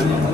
Gracias.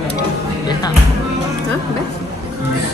Thank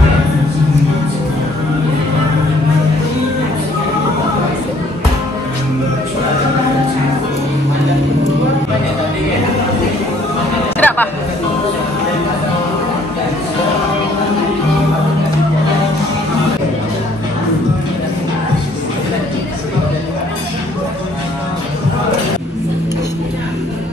you.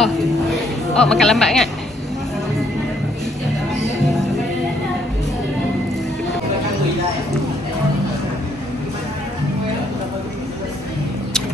Apa? Oh, makan lambat kan?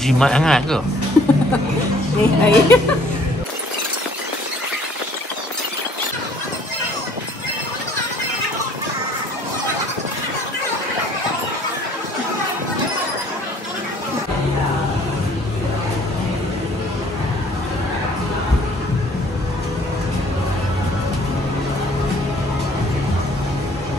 Jimat hangat ke? Ni air.